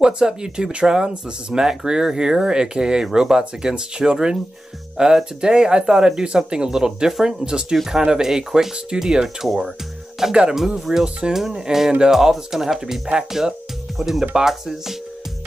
What's up, YouTubeatrons? This is Matt Greer here, aka Robots Against Children. Uh, today I thought I'd do something a little different and just do kind of a quick studio tour. I've got to move real soon, and uh, all this is going to have to be packed up, put into boxes.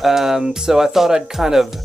Um, so I thought I'd kind of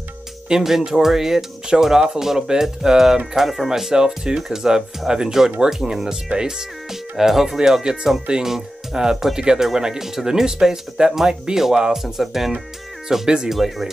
inventory it, show it off a little bit, um, kind of for myself too, because I've, I've enjoyed working in this space. Uh, hopefully I'll get something uh, put together when I get into the new space, but that might be a while since I've been so busy lately.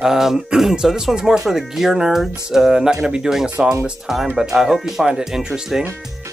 Um, so this one's more for the gear nerds. Uh, not going to be doing a song this time, but I hope you find it interesting.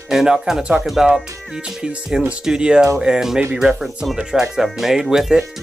And I'll kind of talk about each piece in the studio and maybe reference some of the tracks I've made with it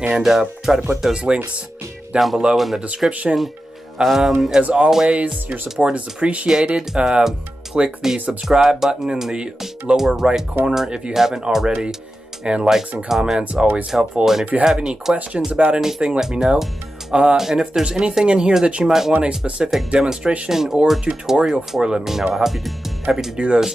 and uh, try to put those links down below in the description. Um, as always, your support is appreciated. Uh, click the subscribe button in the lower right corner if you haven't already. And likes and comments, always helpful. And if you have any questions about anything, let me know. Uh, and if there's anything in here that you might want a specific demonstration or tutorial for, let me know. I'm happy to, happy to do those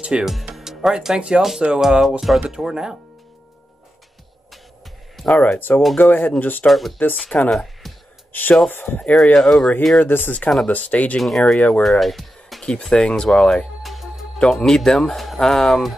too. All right, thanks y'all. So uh, we'll start the tour now. All right, so we'll go ahead and just start with this kind of shelf area over here. This is kind of the staging area where I keep things while I don't need them. Um,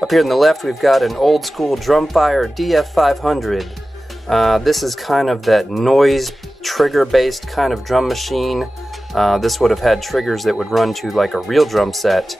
up here on the left we've got an old school Drumfire DF500. Uh, this is kind of that noise trigger based kind of drum machine. Uh, this would have had triggers that would run to like a real drum set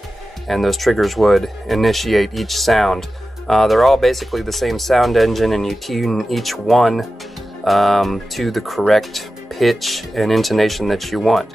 and those triggers would initiate each sound. Uh, they're all basically the same sound engine and you tune each one um, to the correct pitch and intonation that you want.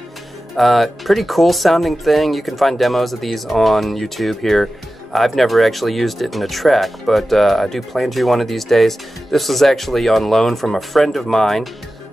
Uh, pretty cool sounding thing. You can find demos of these on YouTube here. I've never actually used it in a track, but uh, I do plan to one of these days. This was actually on loan from a friend of mine,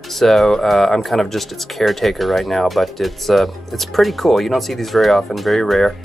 so uh, I'm kind of just its caretaker right now, but it's, uh, it's pretty cool. You don't see these very often, very rare.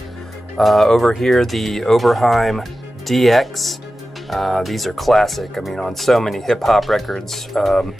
Uh, over here, the Oberheim DX. These are classic. I mean, on so many hip hop records. Um,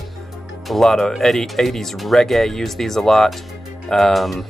a lot of 80s reggae use these a lot. Um,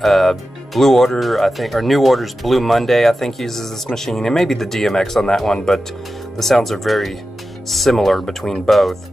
uh, Blue Order, I think, or New Order's Blue Monday, I think, uses this machine, and maybe the DMX on that one, but the sounds are very similar between both.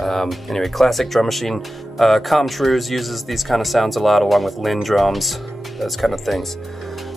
Um, anyway, classic drum machine. Uh, uses these kind of sounds a lot, along with Linn drums, those kind of things.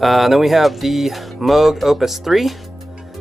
Uh, then we have the Moog Opus 3.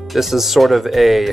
This is sort of a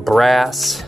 brass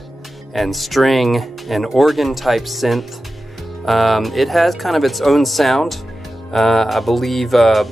and string and organ type synth. Um, it has kind of its own sound. Uh, I believe uh,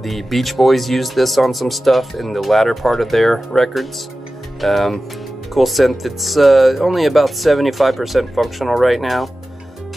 the Beach Boys used this on some stuff in the latter part of their records. Um, cool synth. It's uh, only about 75% functional right now.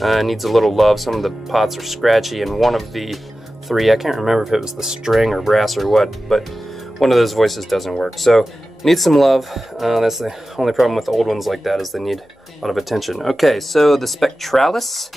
Uh, needs a little love. Some of the pots are scratchy, and one of the three, I can't remember if it was the string or brass or what, but one of those voices doesn't work. So Needs some love. Uh, that's the only problem with old ones like that is they need a lot of attention. Okay, so the Spectralis.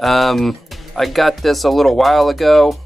Um, I got this a little while ago.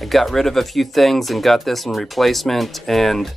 I got rid of a few things and got this in replacement and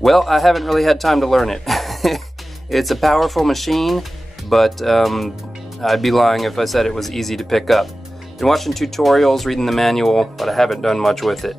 well, I haven't really had time to learn it. it's a powerful machine, but um, I'd be lying if I said it was easy to pick up. Been watching tutorials, reading the manual, but I haven't done much with it.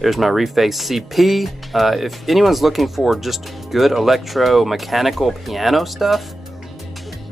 There's my Reface CP. Uh, if anyone's looking for just good electro-mechanical piano stuff,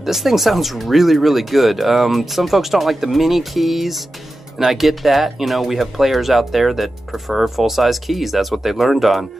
this thing sounds really, really good. Um, some folks don't like the mini keys, and I get that. You know, we have players out there that prefer full-size keys. That's what they learned on.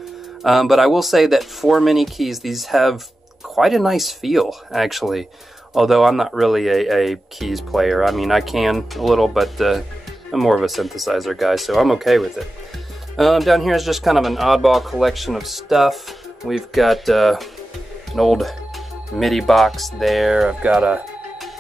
Um, but I will say that for mini keys, these have quite a nice feel, actually. Although I'm not really a, a keys player. I mean, I can a little, but uh, I'm more of a synthesizer guy, so I'm okay with it. Um, down here is just kind of an oddball collection of stuff. We've got uh, an old MIDI box there. I've got a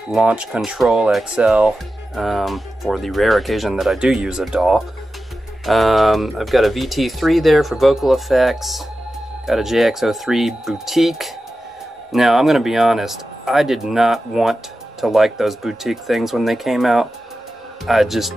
Launch Control XL um, for the rare occasion that I do use a DAW. Um, I've got a VT3 there for vocal effects. Got a JX03 Boutique. Now, I'm going to be honest, I did not want to like those boutique things when they came out. I just,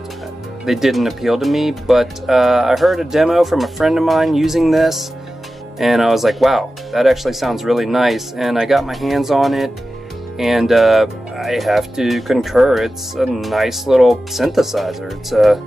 they didn't appeal to me, but uh, I heard a demo from a friend of mine using this, and I was like, wow, that actually sounds really nice, and I got my hands on it, and uh, I have to concur, it's a nice little synthesizer. It's, uh,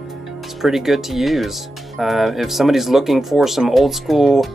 it's pretty good to use. Uh, if somebody's looking for some old school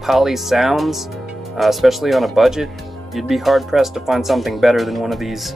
poly sounds, uh, especially on a budget, you'd be hard pressed to find something better than one of these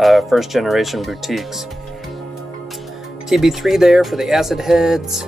uh, first generation boutiques. TB3 there for the acid heads.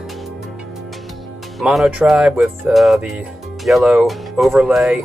Monotribe with uh, the yellow overlay.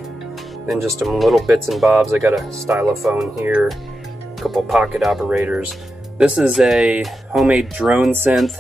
Then just some little bits and bobs. I got a stylophone here, a couple pocket operators. This is a homemade drone synth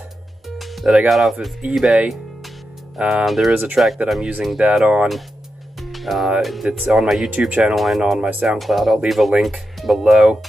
that I got off of eBay. Um, there is a track that I'm using that on. Uh, it's on my YouTube channel and on my SoundCloud. I'll leave a link below.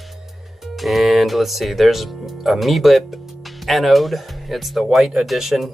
And let's see, there's a MeeBlip anode. It's the white edition.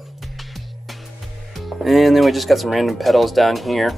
And then we just got some random pedals down here.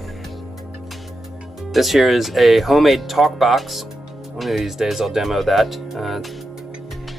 This here is a homemade talk box. One of these days I'll demo that. Uh,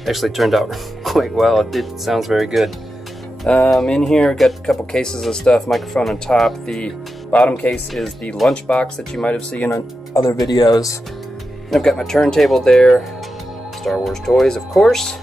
actually turned out quite well. It did, sounds very good. Um, in here, got a couple cases of stuff, microphone on top. The bottom case is the lunchbox that you might have seen on other videos. I've got my turntable there, Star Wars toys, of course.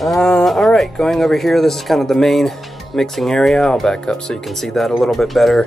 Uh, Alright, going over here, this is kind of the main mixing area. I'll back up so you can see that a little bit better.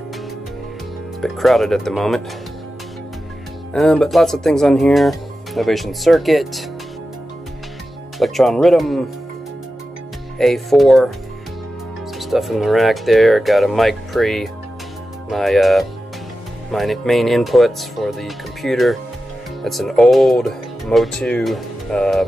A bit crowded at the moment. Um, but lots of things on here. Novation Circuit, Elektron Rytm, A4, some stuff in the rack there. Got a mic pre, my uh, my main inputs for the computer. That's an old Motu uh,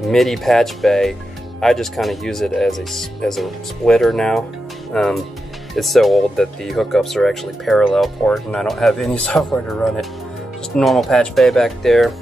MIDI patch bay. I just kind of use it as a as a splitter now. Um, it's so old that the hookups are actually parallel port, and I don't have any software to run it. Just normal patch bay back there.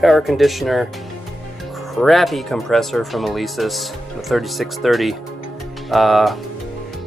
Power conditioner, crappy compressor from Alesis, the 3630 uh,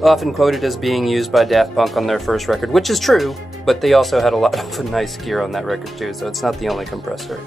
often quoted as being used by Daft Punk on their first record, which is true, but they also had a lot of nice gear on that record too, so it's not the only compressor.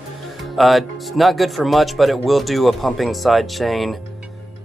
Uh, it's not good for much, but it will do a pumping side chain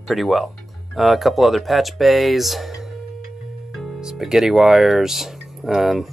pretty well. Uh, a couple other patch bays, spaghetti wires, um,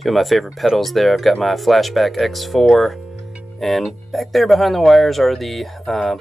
two of my favorite pedals there. I've got my Flashback X4, and back there behind the wires are the uh,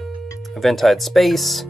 Space,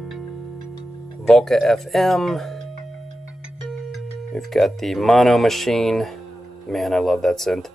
Volca FM. We've got the Monomachine. Man, I love that synth.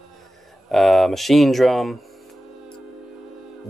Uh, Machinedrum.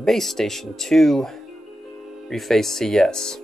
Bass Station 2. Reface CS.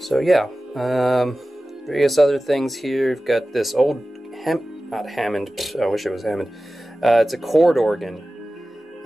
So yeah, um, various other things here. We've got this old Ham, not Hammond. I wish it was Hammond. Uh, it's a chord organ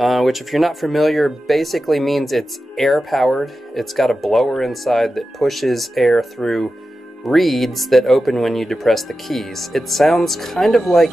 uh, which if you're not familiar basically means it's air powered. It's got a blower inside that pushes air through reeds that open when you depress the keys. It sounds kind of like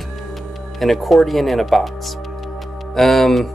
an accordion in a box. Um,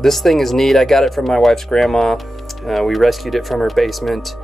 this thing is neat. I got it from my wife's grandma. Uh, we rescued it from her basement.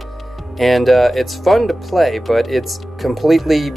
And uh, it's fun to play, but it's completely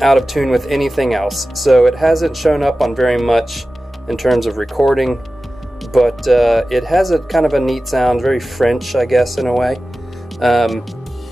out of tune with anything else. So it hasn't shown up on very much in terms of recording but uh, it has a kind of a neat sound, very French, I guess, in a way. Um,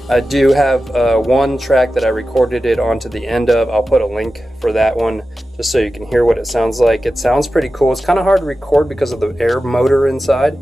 I do have uh, one track that I recorded it onto the end of. I'll put a link for that one just so you can hear what it sounds like. It sounds pretty cool. It's kind of hard to record because of the air motor inside,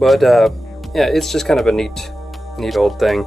but uh, yeah, it's just kind of a neat, neat old thing.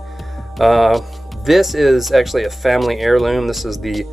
Uh, this is actually a family heirloom. This is the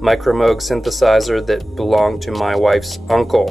Micromoog synthesizer that belonged to my wife's uncle.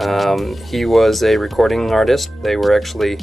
Um, he was a recording artist. They were actually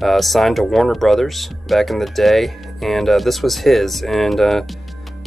uh, signed to Warner Brothers back in the day, and uh, this was his, and uh,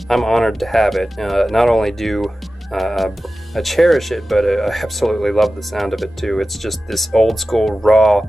I'm honored to have it. Uh, not only do uh, I cherish it, but I absolutely love the sound of it too. It's just this old school, raw,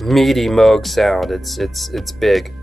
meaty Moog sound. It's it's it's big.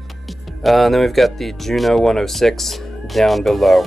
Uh, and then we've got the Juno 106 down below,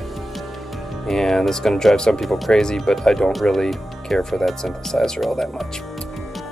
and is going to drive some people crazy, but I don't really care for that synthesizer all that much.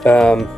Um,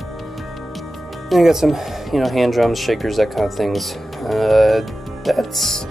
I got some, you know, hand drums, shakers, that kind of things. Uh, that's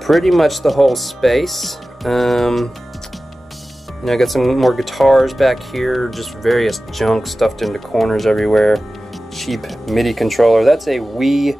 pretty much the whole space. Um, I got some more guitars back here, just various junk stuffed into corners everywhere. Cheap MIDI controller. That's a Wii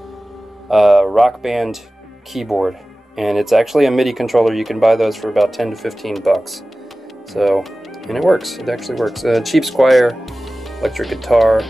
uh, Rock Band keyboard, and it's actually a MIDI controller. You can buy those for about 10 to 15 bucks. So and it works. It actually works. Uh, cheap Squier electric guitar.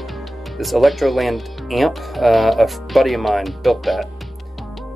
This Electroland amp, uh, a buddy of mine built that,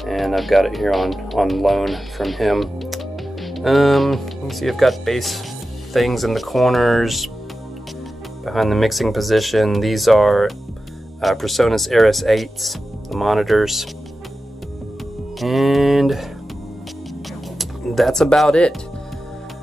and I've got it here on on loan from him. Um, you see, I've got bass things in the corners, behind the mixing position. These are uh, PreSonus Eris 8s, the monitors. And that's about it.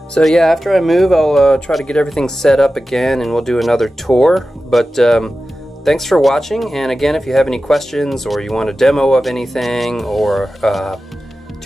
So yeah, after I move, I'll uh, try to get everything set up again and we'll do another tour. But um, thanks for watching, and again, if you have any questions or you want a demo of anything or uh,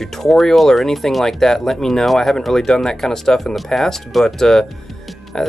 tutorial or anything like that, let me know. I haven't really done that kind of stuff in the past, but uh,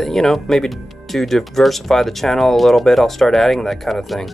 you know, maybe to diversify the channel a little bit, I'll start adding that kind of thing.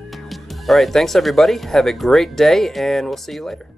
All right, thanks everybody. Have a great day, and we'll see you later.